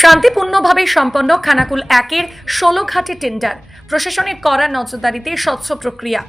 শান্তিপূর্ণভাবে সম্পন্ন খানাকুল একের ষোলো ঘাটে টেন্ডার। প্রশাসনের করা নজরদারিতে স্বচ্ছ প্রক্রিয়া।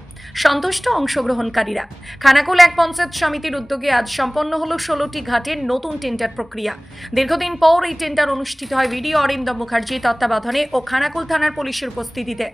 সন্তুষ্ট অংশগ্রহণকারীরা। খানাকুল এক পঞ্চায়েত সমিতির উদ্যোগে আজ সম্পন্ন হলো ষোলোটি ঘাটের নতুন টেন্ডার প্রক্রিয়া। দীর্ঘদিন পর এই টেন্ডার অনুষ্ঠিত হয় ভিডিও অরিন্দম মুখার্জির তত্ত্বাবধানে ও খানাকুল থানার পুলিশের উপস্থিতিতে।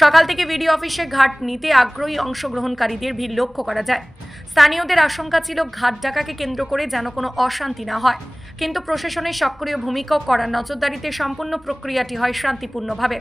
সকাল থেকে ভিডিও অফিসে ঘাট নিতে আগ্রহী অংশগ্রহণকারীদের ভিড় লক্ষ্য করা যায়। স্থানীয়দের আশঙ্কা ছিল ঘাট ডাকাকে কেন্দ্র করে যেন কোনো অশান্তি না হয়। কিন্তু প্রশাসনের সক্রিয় ভূমিকা কড়া নজরদারিতে সম্পূর্ণ প্রক্রিয়াটি হয় শান্তিপূর্ণভাবে।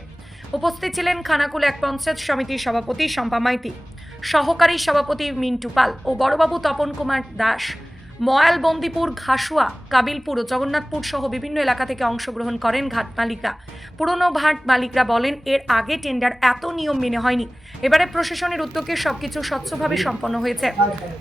উপস্থিত ছিলেন খানাকুল এক পঞ্চায়েত সমিতির সভাপতি শম্পা মাইতি। সহকারী সভাপতি মিন্টু পাল ও বড়বাবু তপন কুমার দাস। ময়াল, বন্দিপুর, ঘাসুয়া, কাবিলপুর ও জগন্নাথপুর সহ বিভিন্ন এলাকা থেকে অংশগ্রহণ করেন ঘাট মালিকরা। পুরনো ঘাট মালিকরা বলেন, এর আগে টেন্ডার এত নিয়ম মেনে হয়নি। এবারে প্রশাসনের উদ্যোগে সবকিছু স্বচ্ছভাবে সম্পন্ন হয়েছে।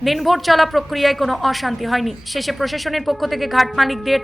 দিনভর চলা প্রক্রিয়ায় কোনো অশান্তি হয়নি। শেষে প্রশাসনের পক্ষ থেকে ঘাট মালিকদের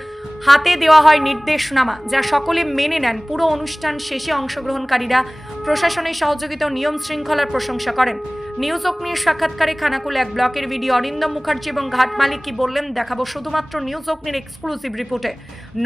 হাতে দেওয়া হয় নির্দেশনামা, যা সকলে মেনে নেন। পুরো অনুষ্ঠান শেষে অংশগ্রহণকারীরা প্রশাসনের সহযোগিতা নিয়ম শৃঙ্খলার প্রশংসা করেন। নিউজ অগ্নির সাক্ষাৎকারে খানাকুল এক ব্লকের ভিডিও অরিন্দম মুখার্জি এবং ঘাট মালিক কি বললেন দেখাবো শুধুমাত্র নিউজ অগ্নির এক্সক্লুসিভ রিপোর্টে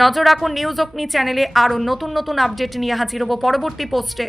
নজর রাখুন নিউজ অগ্নি চ্যানেলে আরও নতুন নতুন আপডেট নিয়ে হাজির হব পরবর্তী পোস্টে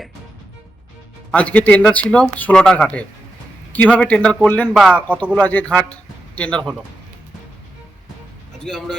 আজকে টেন্ডার ছিল ষোলোটা ঘাটের। কীভাবে টেন্ডার করলেন বা কতগুলো আজকে ঘাট টেন্ডার হলো? আজকে আমরা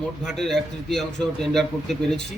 মোট ঘাটের এক তৃতীয়াংশ টেন্ডার করতে পেরেছি।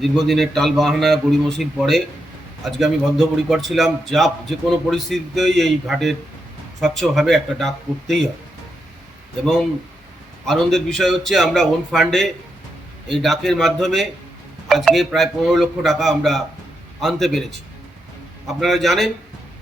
দীর্ঘদিনের টাল বাহানা গড়িমসির পরে আজকে আমি বদ্ধপরিকর ছিলাম, যা যে কোনো পরিস্থিতিতেই এই ঘাটের স্বচ্ছভাবে একটা ডাক করতেই হয়। এবং আনন্দের বিষয় হচ্ছে আমরা ওন ফান্ডে এই ডাকের মাধ্যমে আজকে প্রায় পনেরো লক্ষ টাকা আমরা আনতে পেরেছি। আপনারা জানেন,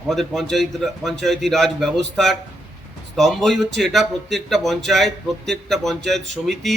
আমাদের পঞ্চায়েত, পঞ্চায়েতি রাজ ব্যবস্থার স্তম্ভই হচ্ছে এটা, প্রত্যেকটা পঞ্চায়েত প্রত্যেকটা পঞ্চায়েত সমিতি,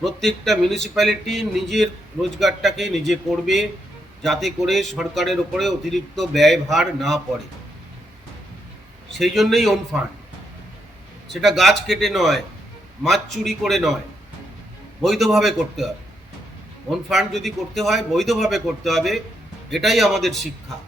প্রত্যেকটা মিউনিসিপ্যালিটি নিজের রোজগারটাকে নিজে করবে যাতে করে সরকারের ওপরে অতিরিক্ত ব্যয়ভার না পড়ে। সেই জন্যই ওন ফান্ড সেটা গাছ কেটে নয়, মাছ চুরি করে নয়, বৈধভাবে করতে হবে। ওন ফান্ড যদি করতে হয়, বৈধভাবে করতে হবে, এটাই আমাদের শিক্ষা।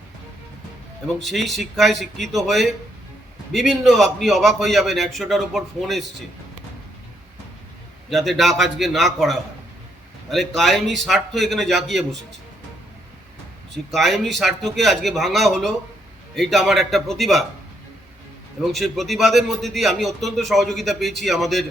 এবং সেই শিক্ষায় শিক্ষিত হয়ে বিভিন্ন, আপনি অবাক হয়ে যাবেন, একশোটার উপর ফোন এসছে। যাতে ডাক আজকে না করা হয়। তাহলে কায়েমি স্বার্থ এখানে জাঁকিয়ে বসেছে। সেই কায়েমি স্বার্থকে আজকে ভাঙা হলো, এইটা আমার একটা প্রতিবাদ। এবং সেই প্রতিবাদের মধ্যে দিয়ে আমি অত্যন্ত সহযোগিতা পেয়েছি আমাদের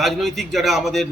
রাজনৈতিক যারা আমাদের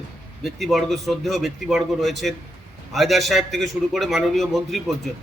ব্যক্তিবর্গ, শ্রদ্ধেয় ব্যক্তিবর্গ রয়েছেন, হায়দার সাহেব থেকে শুরু করে মাননীয় মন্ত্রী পর্যন্ত।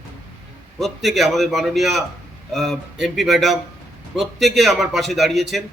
প্রত্যেকে আমাদের মাননীয় এমপি ম্যাডাম প্রত্যেকে আমার পাশে দাঁড়িয়েছেন।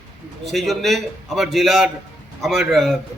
সেই জন্যে আমার জেলার, আমার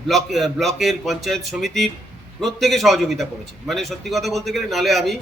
ব্লক ব্লকের পঞ্চায়েত সমিতির প্রত্যেকে সহযোগিতা করেছে মানে সত্যি কথা বলতে গেলে, নালে আমি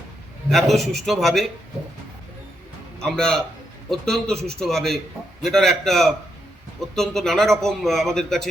এত সুষ্ঠুভাবে আমরা অত্যন্ত সুষ্ঠুভাবে, যেটার একটা অত্যন্ত নানা রকম আমাদের কাছে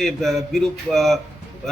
বিরূপ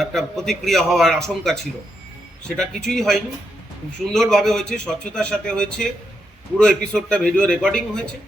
একটা প্রতিক্রিয়া হওয়ার আশঙ্কা ছিল। সেটা কিছুই হয়নি। খুব সুন্দরভাবে হয়েছে, স্বচ্ছতার সাথে হয়েছে, পুরো এপিসোডটা ভিডিও রেকর্ডিং হয়েছে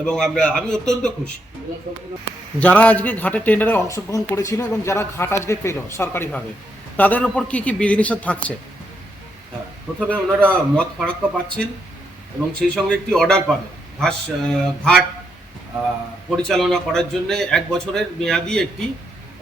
এবং আমরা, আমি অত্যন্ত খুশি। যারা আজকে ঘাটের টেন্ডারে অংশগ্রহণ করেছিল এবং যারা ঘাট আজকে পেল সরকারিভাবে, তাদের উপর কি কি বিধিনিষেধ থাকছে? প্রথমে ওনারা মত ফারাক্কা পাচ্ছেন এবং সেই সঙ্গে একটি অর্ডার পাবেন। ঘাস ঘাট পরিচালনা করার জন্য এক বছরের মেয়াদি একটি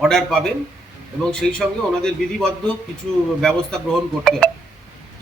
অর্ডার পাবেন এবং সেই সঙ্গে ওনাদের বিধিবদ্ধ কিছু ব্যবস্থা গ্রহণ করতে হবে।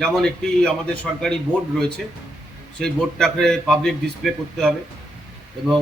যেমন একটি আমাদের সরকারি বোর্ড রয়েছে, সেই বোর্ডটাকে পাবলিক ডিসপ্লে করতে হবে এবং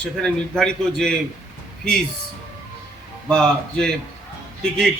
সেখানে নির্ধারিত যে ফিস বা যে টিকিট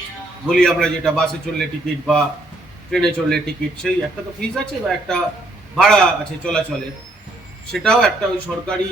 বলি আমরা যেটা, বাসে চললে টিকিট বা ট্রেনে চললে টিকিট, সেই একটা তো ফিজ আছে বা একটা ভাড়া আছে চলাচলের। সেটাও একটা ওই সরকারি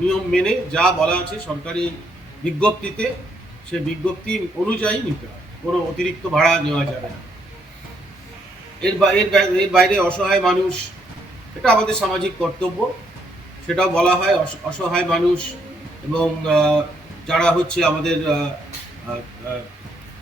নিয়ম মেনে যা বলা আছে সরকারি বিজ্ঞপ্তিতে, সে বিজ্ঞপ্তি অনুযায়ী নিতে হবে কোনো অতিরিক্ত ভাড়া নেওয়া যাবে না। এর এর এর বাইরে অসহায় মানুষ, এটা আমাদের সামাজিক কর্তব্য। সেটাও বলা হয় অসহায় মানুষ এবং যারা হচ্ছে আমাদের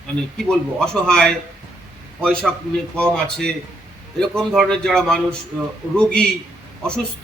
মানে কি বলব, অসহায় পয়সা কম আছে। এরকম ধরনের যারা মানুষ রোগী, অসুস্থ,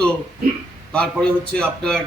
তারপরে হচ্ছে আপনার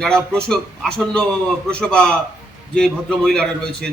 যারা প্রসব, আসন্ন প্রসবা যে ভদ্র মহিলারা রয়েছেন,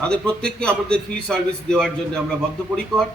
তাদের প্রত্যেককে আমাদের ফ্রি সার্ভিস দেওয়ার জন্য আমরা বদ্ধপরিকর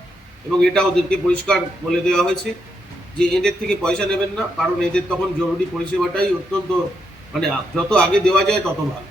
এবং এটা ওদেরকে পরিষ্কার বলে দেওয়া হয়েছে যে এদের থেকে পয়সা নেবেন না, কারণ এদের তখন জরুরি পরিষেবাটাই অত্যন্ত মানে যত আগে দেওয়া যায় তত ভালো।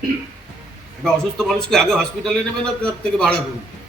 একটা অসুস্থ মানুষকে আগে হসপিটালে নেবে না তার থেকে ভাড়া করবে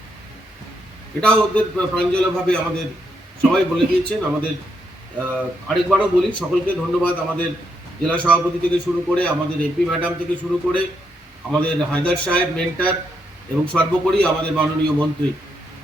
এটাও ওদের প্রাঞ্জলভাবে আমাদের সবাই বলে দিয়েছেন। আমাদের আরেকবারও বলি, সকলকে ধন্যবাদ আমাদের জেলা সভাপতি থেকে শুরু করে, আমাদের এমপি ম্যাডাম থেকে শুরু করে, আমাদের হায়দার সাহেব, মেন্টার এবং সর্বোপরি আমাদের মাননীয় মন্ত্রী।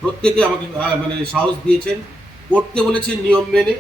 প্রত্যেকে আমাকে মানে সাহস দিয়েছেন, করতে বলেছেন নিয়ম মেনে,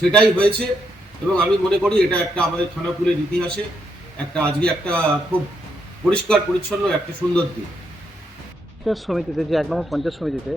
সেটাই হয়েছে এবং আমি মনে করি এটা একটা আমাদের খানাকুলের ইতিহাসে একটা, আজকে একটা খুব পরিষ্কার, পরিচ্ছন্ন, একটা সুন্দর পঞ্চায়েত সমিতিতে, যে এক নম্বর পঞ্চায়েত সমিতিতে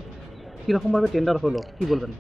কীরকমভাবে টেন্ডার হলো? কি বলবেন?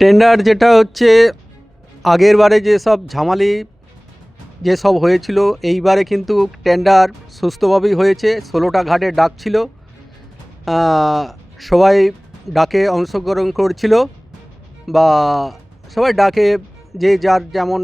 টেন্ডার যেটা হচ্ছে, আগের বারে যেসব ঝামালি যেসব হয়েছিল, এইবারে কিন্তু টেন্ডার সুস্থভাবেই হয়েছে। ষোলোটা ঘাটে ডাক ছিল। সবাই ডাকে অংশগ্রহণ করছিল বা সবাই ডাকে, যে যার যেমন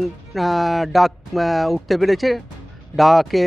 ডাক উঠতে পেরেছে, ডাকে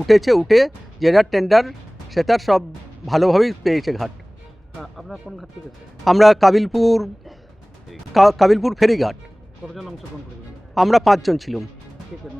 উঠেছে, উঠে যেটা টেন্ডার সে তার সব ভালোভাবেই পেয়েছে ঘাট। আপনার কোন ঘাট থেকে আমরা কাবিলপুর কাবিলপুর ফেরিঘাট। কতজন অংশগ্রহণ করেছিলেন? আমরা পাঁচজন ছিলাম।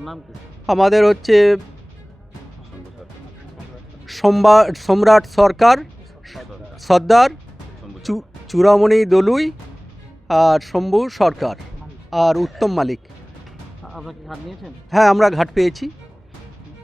নাম কি? আমাদের হচ্ছে সম্বা সম্রাট সরকার সর্দার চূড়ামণি দলুই আর শম্ভু সরকার আর উত্তম মালিক। হ্যাঁ আমরা ঘাট পেয়েছি।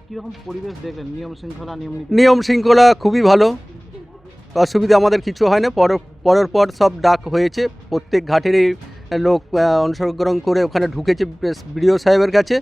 কীরকম পরিবেশ দেখলেন? নিয়ম শৃঙ্খলা নিয়ম নিয়ম শৃঙ্খলা খুবই ভালো। অসুবিধা আমাদের কিছু হয় না। পর পরের পর সব ডাক হয়েছে। প্রত্যেক ঘাটেরই লোক অংশগ্রহণ করে ওখানে ঢুকেছে বিডিও সাহেবের কাছে।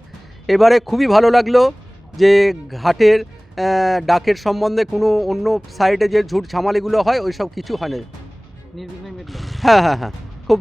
এবারে খুবই ভালো লাগল যে ঘাটের ডাকের সম্বন্ধে কোনো অন্য সাইডে যে ঝুট ঝামালিগুলো হয় ওই সব কিছু হয় না। হ্যাঁ হ্যাঁ হ্যাঁ। খুব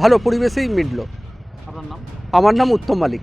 ভালো পরিবেশেই মিটলো। আমার নাম উত্তম মালিক।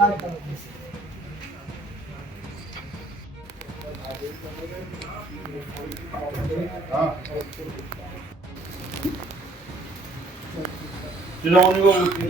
তিন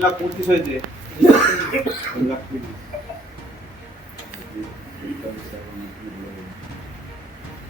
লাখ পঁচিশ হয়েছে। তিন লাখ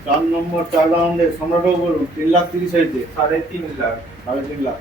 চার নম্বর চার রাউন্ডে সম্রাটবাবু বলুন তিন লাখ তিরিশ হয়েছে। সাড়ে তিন লাখ। সাড়ে তিন লাখ।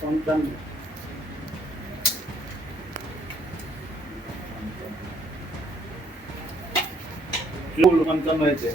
পঞ্চান্ন তৃণমূল পঞ্চান্ন হয়েছে।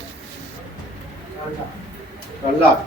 চার লাখ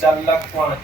চার লাখ পাঁচ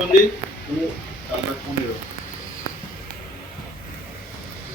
মন্দির চার লাখ পনেরো।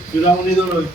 চূড়ামণি দোলই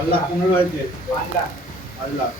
চার লাখ পনেরো হয়েছে? পাঁচ লাখ।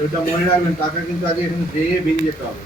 ওইটা মনে রাখবেন টাকা কিন্তু আগে এখানে বেরিয়ে যেতে হবে।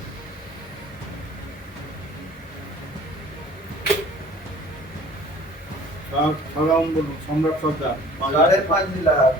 বলুন সম্রাট সর্দার সাড়ে পাঁচ লাখ।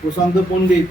প্রশান্ত পণ্ডিত।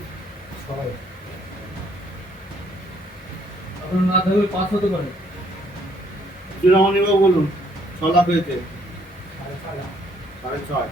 আপনার না থাকলে পাঁচ হতে পারে। চূড়ামণি বাবু বলুন ছ লাখ হয়েছে। সাড়ে ছয় ছয়।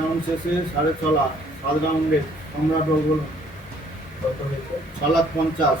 রাউন্ড শেষে সাড়ে ছ লাখ। সাত রাউন্ডে সম্রাট বাবু বলুন ছ লাখ পঞ্চাশ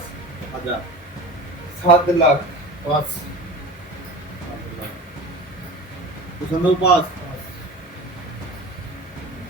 হাজার। সাত লাখ। পাঁচ। প্রশান্ত পাস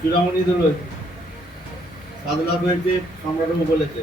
চূড়ামণি দল সাত লাখ হয়েছে সম্রাট বাবু বলেছে।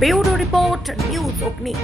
ব্যুরো রিপোর্ট, নিউজ অগ্নি।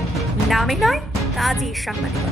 নামে নয় কাজী সাংবাদিকতা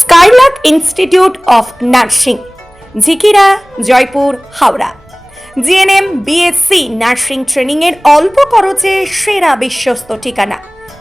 Skylark institute of nursing, Jhikira, Joypur, Howrah. GNM, BSc nursing training এর অল্প খরচে সেরা বিশ্বস্ত ঠিকানা।